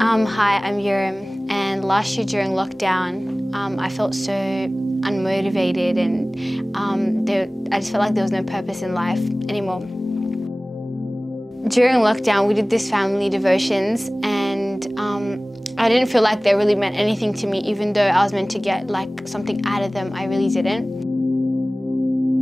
Um, hi, I'm Urim, and last year during lockdown, um, I felt so unmotivated and um, there, I just felt like there was no purpose in life anymore. During lockdown, we did this family devotions and um, I didn't feel like they really meant anything to me, even though I was meant to get like something out of them, I really didn't.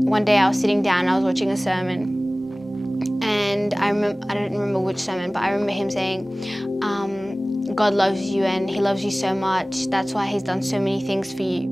One day I was sitting down, I was watching a sermon, and I remember, I don't remember which sermon, but I remember him saying, God loves you and He loves you so much. That's why He's done so many things for you.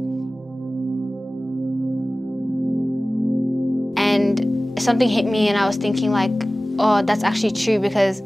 And something hit me, and I was thinking, like, oh, that's actually true because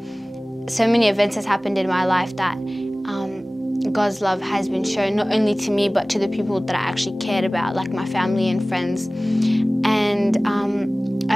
so many events has happened in my life that um, God's love has been shown not only to me but to the people that I actually cared about, like my family and friends.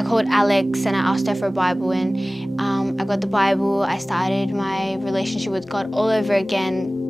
Called Alex and I asked her for a Bible, and um, I got the Bible, I started my relationship with God all over again.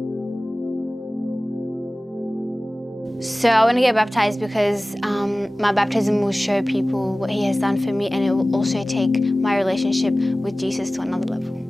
So I want to get baptized because um, my baptism will show people what he has done for me and it will also take my relationship with Jesus to another level.